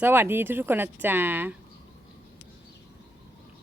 สวัสดีทุกๆคนนะจ๊ะ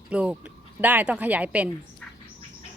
ปลูกได้ต้องขยายเป็น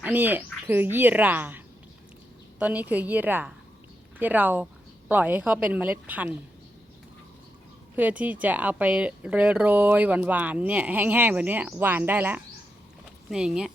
อันนี้คือยี่ราต้นนี้คือยี่รา ที่เราปล่อยให้เขาเป็นเมล็ดพันธุ์ เพื่อที่จะเอาไปโรยๆหวานๆเนี่ยแห้งๆแบบนี้หวานได้แล้วนี่อย่างเงี้ย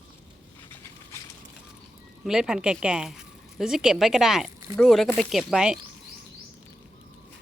เมล็ดพันธุ์แก่ๆหรือจะเก็บไว้ก็ได้ รูดแล้วก็ไปเก็บไว้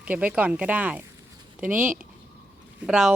เก็บไว้ก่อนก็ได้ทีนี้ เรา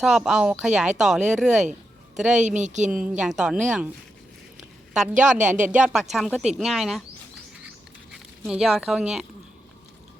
ชอบเอาขยายต่อเรื่อยๆ จะได้มีกินอย่างต่อเนื่อง ตัดยอดเนี่ย เด็ดยอดปักชำก็ติดง่ายนะเนี่ยยอดเขาอย่างเงี้ย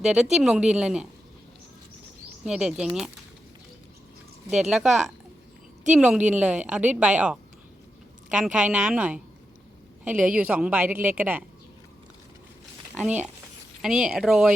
เด็ดแล้วจิ้มลงดินเลยเนี่ย เนี่ยเด็ดอย่างเงี้ย เด็ดแล้วก็จิ้มลงดินเลย เอาริดใบออกกันคายน้ำหน่อย ให้เหลืออยู่สองใบเล็กๆก็ได้ อันนี้ อันนี้โรย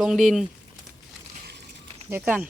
ลงดิน เดี๋ยวกัน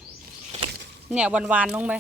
เนี่ยวานๆลงไป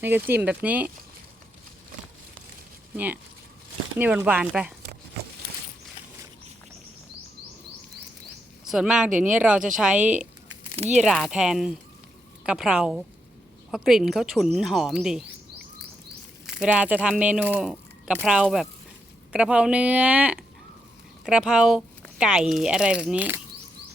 นี่ก็จิ้มแบบนี้ เนี่ย นี่หวานๆไป ส่วนมากเดี๋ยวนี้เราจะใช้ยี่หร่าแทนกะเพรา เพราะกลิ่นเขาฉุนหอมดี เวลาจะทำเมนูกะเพราแบบกระเพราเนื้อ กระเพราไก่อะไรแบบนี้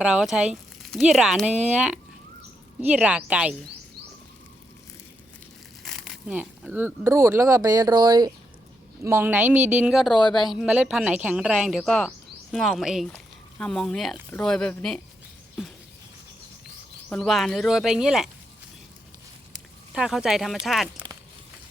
เราใช้ยี่หร่าเนื้อ ยี่ราไก่ เนี่ยรูดแล้วก็ไปโรยมองไหนมีดินก็โรยไปเมล็ดพันธุ์ไหนแข็งแรง เดี๋ยวก็งอกมาเองเอามองเนี้ยโรยไปแบบนี้หวานๆโรยไปอย่างนี้แหละ ถ้าเข้าใจธรรมชาติ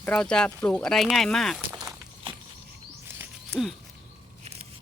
เราจะปลูกอะไรง่ายมาก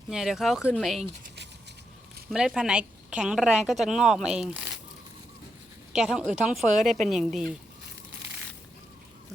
เนี่ยเดี๋ยวเขาขึ้นมาเองเมล็ดพันธุ์ไหนแข็งแรงก็จะงอกมาเอง แก้ท้องอืดท้องเฟ้อได้เป็นอย่างดี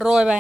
โรยไป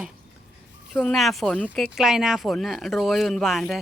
ช่วงหน้าฝนใกล้ๆหน้าฝนน่ะโรยหวานไป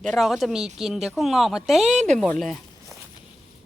เดี๋ยวเราก็จะมีกินเดี๋ยวก็งอกมาเต็มไปหมดเลย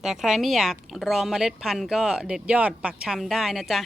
แต่ใครไม่อยากรอเมล็ดพันธุ์ก็เด็ดยอดปักชำได้นะจ๊ะ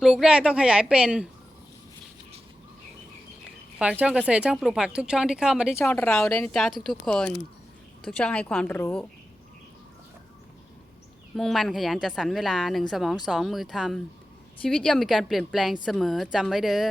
ปลูกได้ต้องขยายเป็นฝากช่องเกษตรช่องปลูกผักทุกช่องที่เข้ามาที่ช่องเราได้นะจ๊ะทุก ๆ คน ทุกช่องให้ความรู้ มุ่งมั่นขยันจัดสรรเวลาหนึ่งสมองสองมือทำชีวิตย่อมมีการเปลี่ยนแปลงเสมอจำไว้เด้อ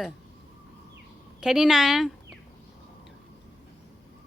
แค่นี้นะ